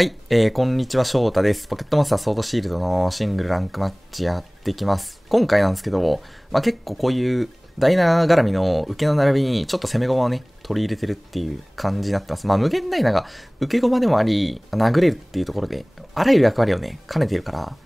はい、えー、こんにちは、翔太です。ポケットモンスターソードシールドのシングルランクマッチやっていきます。今回なんですけど、まあ、結構こういうダイナー絡みの受けの並びにちょっと攻め駒をね、取り入れてるっていう感じになってます。まあ、無限ダイナが受け駒でもあり、殴れるっていうところで、あらゆる役割をね、兼ねてるから、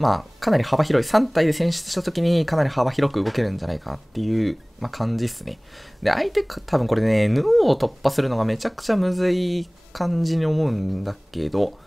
まあ、かなり幅広い、3体で選出した時にかなり幅広く動けるんじゃないかなっていう、まあ、感じっすね。で、相手、多分これね、ヌオを突破するのがめちゃくちゃむずい感じに思うんだけど、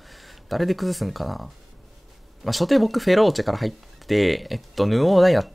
誰で崩すんかなまあ、初手僕フェローチェから入って、えっと、ヌオーダイナっ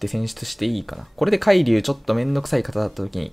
て選出していいかなこれで海流ちょっとめんどくさい方だった時に、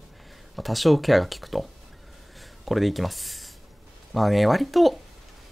まあ、多少ケアが効くと、これでいきます。まあね、割と、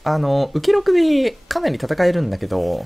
あの、受け6でかなり戦えるんだけど、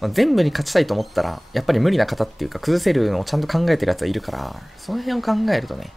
まあ、全部に勝ちたいと思ったら、やっぱり無理な方っていうか、崩せるのをちゃんと考えてるやつはいるから、その辺を考えるとね、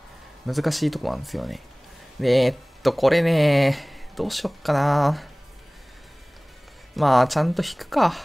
難しいとこなんですよね。で、えっと、これね、どうしよっかな。まあ、ちゃんと引くか。きっ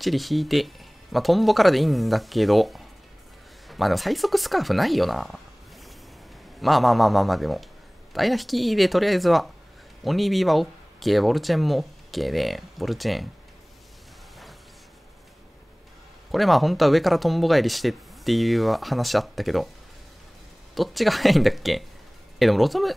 ちり引いて、まあ、トンボからでいいんだけど、まあでも最速スカーフないよな。まあまあまあまあまあでも、ダイナ引きでとりあえずは、オニビは OK、ボルチェンも OK で、ボルチェーン。これまあ本当は上からトンボ返りしてっていう話あったけど、どっちが早いんだっけ？え、でもロトム、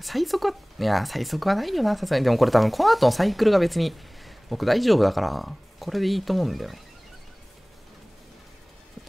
最速は、いや、最速はないよな、さすがに。でもこれ多分この後のサイクルが別に僕大丈夫だから、これでいいと思うんだよね。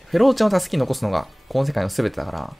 フェローチェの助け残すのがこの世界の全てだから、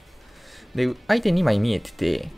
で、相手2枚見えてて、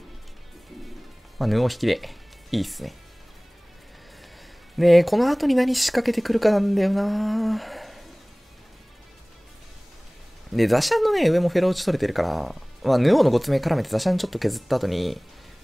まあ、布を引きでいいっすね。で、この後に何仕掛けてくるかなんだよな。で、ザシャンのね、上もフェローチ取れてるから、まあ、ヌオーの5つ目絡めてザシャンちょっと削った後に、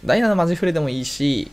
ダイナのマジフレでもいいし、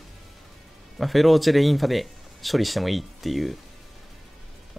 まあ、フェローチェでインファで処理してもいいっていう、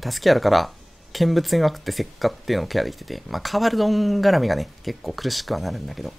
助けあるから、見物見まくって石化っていうのをケアできてて、まあ、カバルドン絡みがね、結構苦しくはなるんだけど、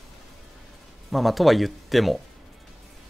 まあまあ、とは言っても、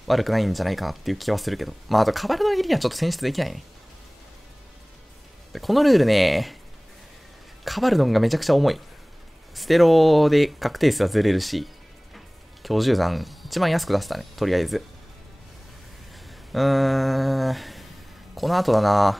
悪くないんじゃないかなっていう気はするけど、まあ、あとカバルドン入りにはちょっと選出できないね。このルールね、カバルドンがめちゃくちゃ重い。ステロで確定数はずれるし、強獣山一番安く出したね、とりあえず。うーん、この後だな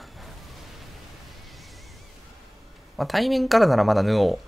まあ、対面からならまだヌオ、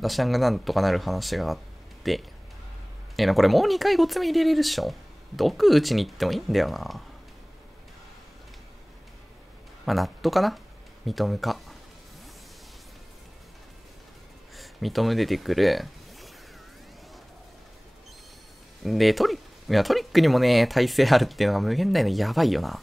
ダシャンがなんとかなる話があって。えな、これもう2回5つ目入れれるっしょ？毒打ちに行ってもいいんだよな。まあ、ナットかな認むか。認む出てくる。で、トリック、いや、トリックにもね、耐性あるっていうのが無限大のやばいよな。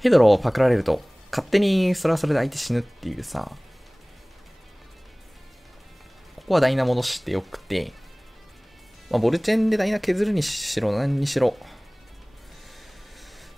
ヘドロをパクられると、勝手にそれはそれで相手死ぬっていうさ。ここはダイナ戻してよくて、まあ、ボルチェンでダイナ削るにしろ、何にしろ。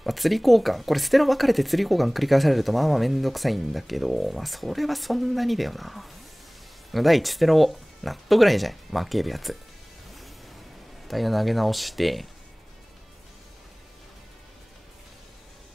まあ、釣り交換。これ捨ての分かれて釣り交換繰り返されるとまあまあめんどくさいんだけど、まあそれはそんなにだよな。第1ステロ、ナットぐらいじゃん。負けるやつ。ダイナ投げ直して、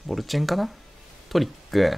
ボルチェンかな？トリック。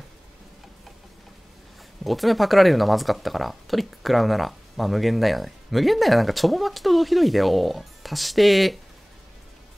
5つ目パクられるのはまずかったから、トリック食らうなら、まあ無限ダイナね。無限ダイナなんかチョボ巻きとドヒドイデを足して、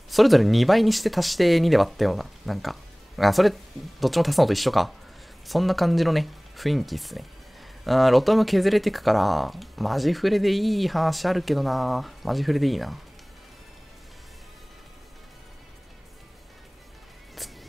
それぞれ2倍にして足して2で割ったような、なんか、あ、それ、どっちも足すのと一緒か。そんな感じのね、雰囲気っすね。あーロトム削れてくから、マジフレでいい話あるけどなマジフレでいいな。突っ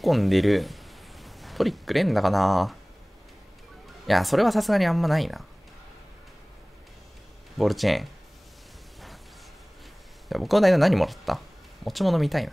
込んでる。トリック連打かないや、それはさすがにあんまないな。ボールチェーン。僕はダイナ何もらった？持ち物見たいな。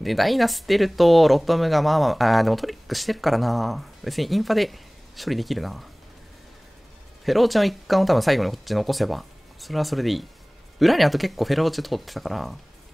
で、ダイナ捨てると、ロトムがまあまあ、あーでもトリックしてるからな別にインファで処理できるな。フェローチェの一環を多分最後にこっち残せば、それはそれでいい。裏にあと結構フェローチェ通ってたから、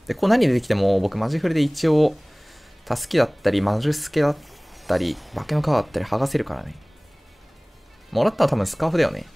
で、こう何出てきても僕マジフルで一応、タスキだったり、マジュスケだったり、化けの皮だったり剥がせるからね。もらったのは多分スカーフだよね。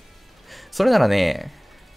それならね、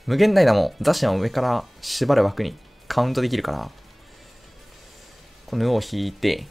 無限大ダもザシアンを上から縛る枠にカウントできるから、この絵を引いて、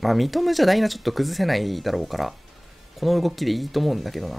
まあ、認めじゃダイナちょっと崩せないだろうから、この動きでいいと思うんだけどな。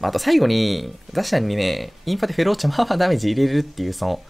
まあ、あと最後に、ザシャンにね、インファでフェローチェまあまあダメージ入れるっていう、その、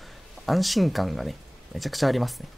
安心感がね、めちゃくちゃありますね。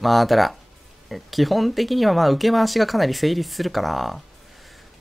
まあ、ただ、基本的にはまあ、受け回しがかなり成立するから、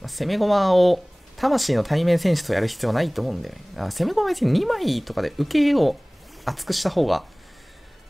まあ、攻め駒を魂の対面選手とやる必要ないと思うんだよね。あ攻め駒別に2枚とかで受けを厚くした方が、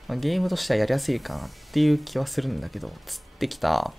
まあ、ゲームとしてはやりやすいかなっていう気はするんだけど、釣ってきた。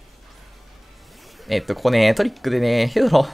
えっと、ここね、トリックでね、ヘドロ、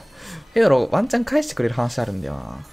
ヘドロワンチャン返してくれる話あるんだよな。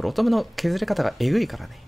ロトムの削れ方がえぐいからね。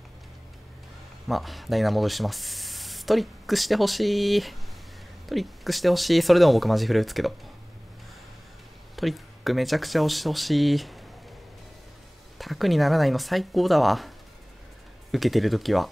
まあ、ダイナ戻します。トリックしてほしい。トリックしてほしい。それでも僕マジフレ打つけど。トリックめちゃくちゃ押してほしい。タクにならないの最高だわ。受けてるときは。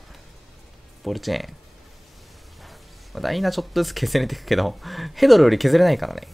ボルチェーン。ダイナちょっとずつ削れていくけど、ヘドロより削れないからね。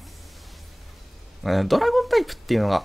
ドラゴンタイプっていうのが、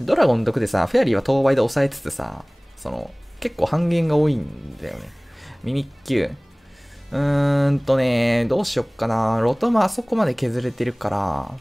ドラゴン毒でさ、フェアリーは当倍で抑えつつさ、その、結構半減が多いんだよね。ミミッキュー。うーんとね、どうしよっかな。ロトもあそこまで削れてるから、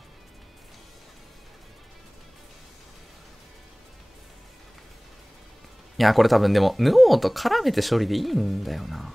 いや、これ多分でも、ヌオーと絡めて処理でいいんだよな。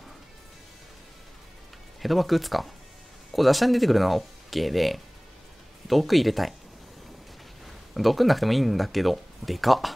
ヘドバック打つか。こう、打者に出てくるのは OK で、毒入れたい。毒なくてもいいんだけど、でかっ。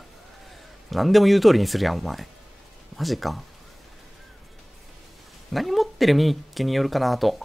何でも言う通りにするやん、お前。マジか。何持ってるミミッキによるかなと。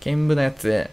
剣舞のやつ。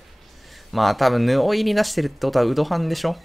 まあ多分、布入り出してるってことはウドハンでしょ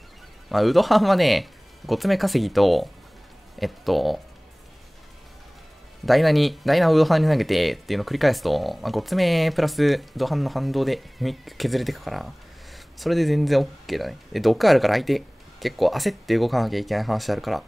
まあ、ウドハンはね、5つ目稼ぎと、えっと、ダイナに、ダイナをウドハンに投げてっていうのを繰り返すと、まあ、5つ目プラスウドハの反動で削れていくから、それで全然 OK だね。で、毒あるから相手結構焦って動かなきゃいけない話あるから。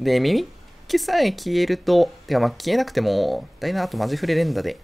で、ミミッキさえ消えると、てかまあ消えなくても、ダイナーとマジフレ連打で、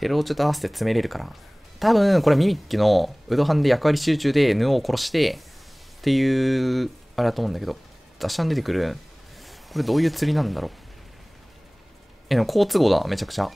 フェローチョと合わせて詰めれるから。多分、これミミッキのウドハンで役割集中でヌオを殺して、っていうあれだと思うんだけど、雑誌に出てくる。これどういう釣りなんだろう。え、でも好都合だ、めちゃくちゃ。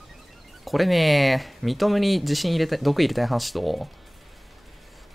これね、認めに自信入れたい、毒入れたい話と、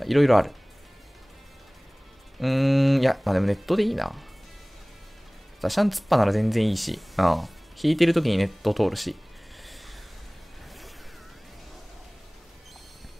いろいろある。うーん、いや、まあでもネットでいいな。雑誌ン突っぱなら全然いいし、うん。引いてる時にネット通るし。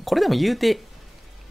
これでも言うて、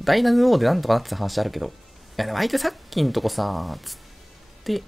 ダイナヌオーでなんとかなってた話あるけど、や、でも相手さっきんとこさ、つって、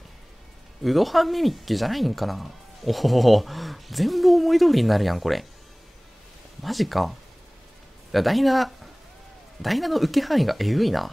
ウドハンミミッキじゃないんかなおお、全部思い通りになるやん、これ。マジか。ダイナ、ダイナの受け範囲がえぐいな。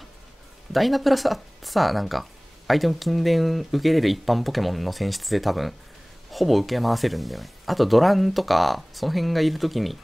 ダイナプラスさ、なんか、相手の近電受けれる一般ポケモンの選出で多分、ほぼ受け回せるんだよね。あとドランとか、その辺がいるときに、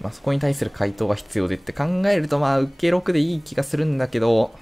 まあ、そこに対する回答が必要でって考えると、まあ、受け6でいい気がするんだけど、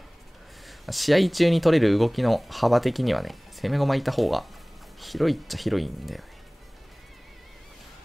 試合中に取れる動きの幅的にはね、攻め駒いた方が広いっちゃ広いんだよね。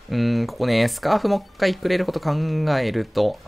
うーん、ここね、スカーフもう一回くれること考えると、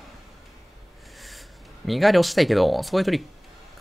身代わり押したいけど、そういうトリッ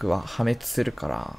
クは破滅するから、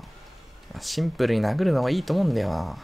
シンプルに殴るのはいいと思うんだよな。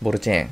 ボルチェーン。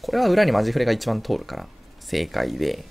これは裏にマジフレが一番通るから。正解で、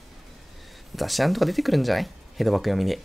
雑誌案とか出てくるんじゃない？ヘドバック読みで。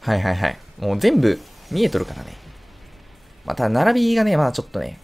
はいはいはい。もう全部見えとるからね。また、並びがね、まあちょっとね、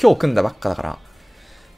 今日組んだばっかだから、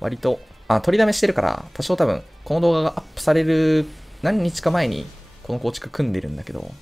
割と、あ、取りだめしてるから、多少多分、この動画がアップされる何日か前に、この構築組んでるんだけど、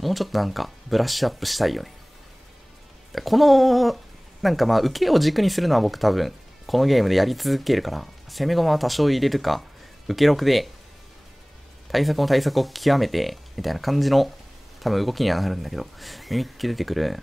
もうちょっとなんか、ブラッシュアップしたいよね。この、なんかまあ、受けを軸にするのは僕多分、このゲームでやり続けるから、攻め駒は多少入れるか、受け6で、対策の対策を極めて、みたいな感じの、多分動きにはなるんだけど、ミミッキ出てくる。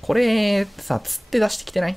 これ、さ、釣って出してきてない？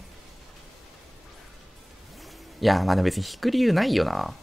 いや、まあでも別に引く理由ないよな。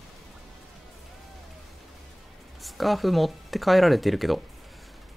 スカーフ持って帰られてるけど、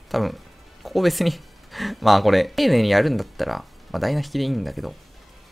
多分、ここ別に まあこれ、丁寧にやるんだったら、まあダイナ引きでいいんだけど、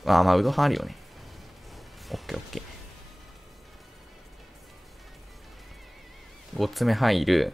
まあまあ、うどんあるよね。オッケーオッケー。5つ目入る。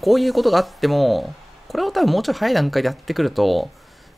こういうことがあっても、これを多分もうちょい早い段階でやってくると、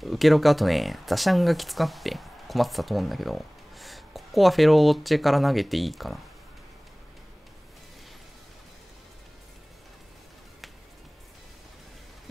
受け6後ね、ザシャンがきつくなって困ってたと思うんだけど、ここはフェローチェから投げていいかな。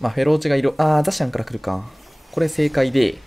まあ、フェローチがいる。あー、ザシャンから来るか。これ正解で、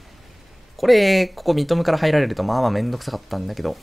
これ、ここミトムから入られるとまあまあめんどくさかったんだけど、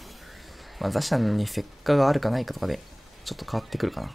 まあ、ザシャンに石化があるかないかとかで、ちょっと変わってくるかな。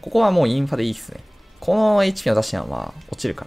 ここはもうインファでいいっすね。この HP のダッシャンは落ちるか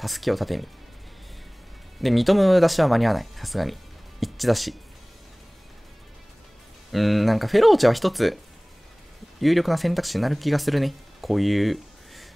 ら、助けを盾に。で、認むダッシュは間に合わない。さすがに。一致だし。うーん、なんかフェローチェは一つ、有力な選択肢になる気がするね。こういう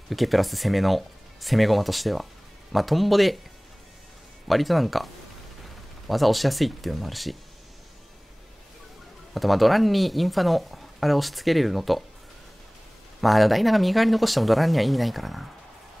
受けプラス攻めの、攻め駒としては。まあ、トンボで、割となんか、技押しやすいっていうのもあるし。あと、まあ、ドランにインファの、あれ押し付けれるのと、まあ、ダイナが身代わり残してもドランには意味ないからな。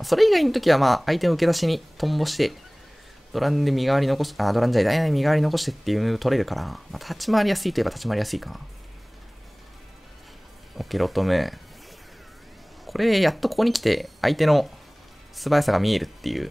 それ以外の時はまあ、相手の受け出しにトンボして、ドランで身代わり残し、あ、ドランじゃない、ダイナに身代わり残してっていうムーブ取れるから、まあ、立ち回りやすいといえば立ち回りやすいかな。オッケー、ロトム。これ、やっとここに来て、相手の素早さが見えるっていう。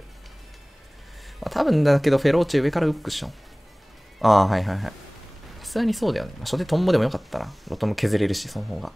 まあ、多分だけど、フェローチェ上からウックション。ああ、はいはいはい。さすがにそうだよね。まあ、初手トンボでもよかったな。ロトム削れるし、その方が。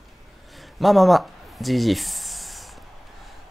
まあまあまあ、GG っす。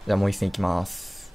じゃあもう一戦いきます。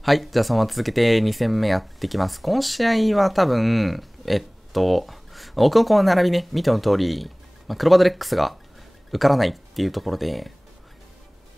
はい。じゃあそのまま続けて2戦目やっていきます。この試合は多分、えっと、僕のこの並びね、見ての通り、まあ、クロバドレックスが受からないっていうところで、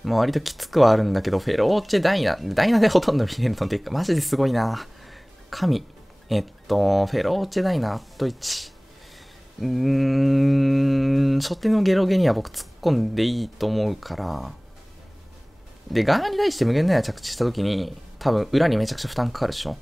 まあ割ときつくはあるんだけど、フェローチェダイナ、ダイナでほとんど見れるので、マジですごいな。神。えっと、フェローチェダイナ、アット1。うーん、初手のゲロゲには僕突っ込んでいいと思うから、で、ガーに対して無限大着地した時に、多分裏にめちゃくちゃ負担かかるでしょっ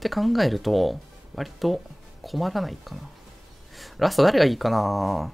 て考えると、割と困らないかな。ラスト誰がいいかな？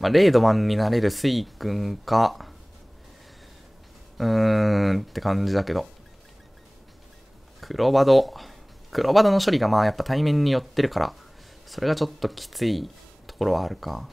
まあ、レイドマンになれるスイ君か、うーんって感じだけど。黒バド。黒バドの処理がまあやっぱ対面に寄ってるから、それがちょっときついところはあるか。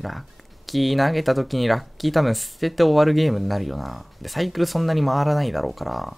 ラッキー投げた時にラッキー多分捨てて終わるゲームになるよな。で、サイクルそんなに回らないだろうから。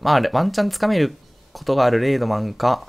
まあ、ワンチャン掴めることがあるレードマンか、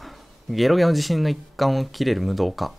ゲロゲの自信の一環を切れる無道か。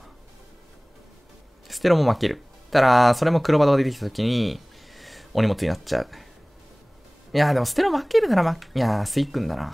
ステロも負ける。ただ、それも黒バドが出てきた時に、お荷物になっちゃう。いやでもステロ負けるならま、いやー、スイくんだな。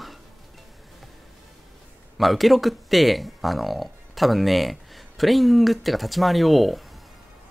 まあ、受け6って、あの、多分ね、プレイングっていうか立ち回りを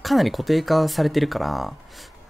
かなり固定化されてるから、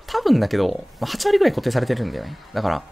多分だけど、まあ、8割ぐらい固定されてるんだよね。だから、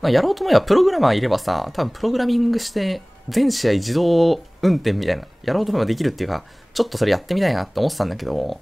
まあ、やろうと思えばプログラマーいればさ、多分プログラミングして、全試合自動運転みたいな、やろうと思えばできるっていうか、ちょっとそれやってみたいなって思ってたんだけど、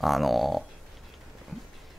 あの、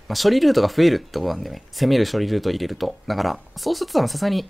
まあ、処理ルートが増えるってことなんだよね。攻める処理ルートを入れると。だから、そうすると多分さすがに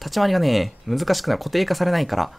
立ち回りがね、難しくなる。固定化されないから、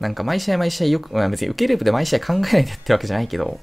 なんか毎試合毎試合よく、まあ、別に受けループで毎試合考えないでってわけじゃないけど、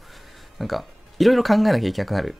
なんか、いろいろ考えなきゃいけなくなる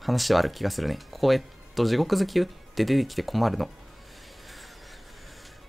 話はある気がするね。ここ、えっと、地獄好き打って出てきて困るの。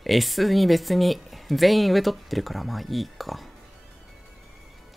S に別に全員上取ってるから、まあいいか。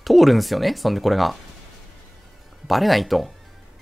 通るんですよね、そんでこれが。バレないと。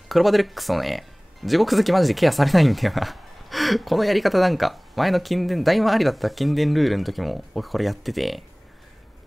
クロバデレックスのね、地獄好きマジでケアされないんだよな このやり方なんか、前の近電、大回りだった近電ルールの時も僕これやってて、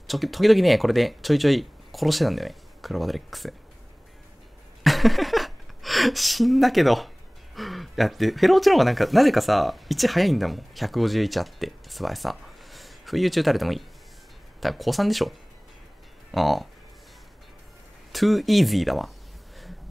ちょ、時々ね、これでちょいちょい殺してたんだよね。クロバドレックス。死んだけど。だって、フェローチの方がなんか、なぜかさ、1早いんだもん。151あって、素早さ。冬中打れてもいい。たぶん、高3でしょ。ああ。too easy だわ。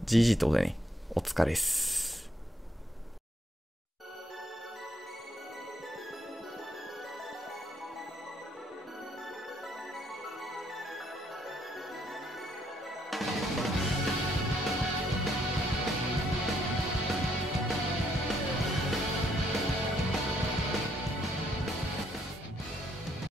GG ってことでね、お疲れっす。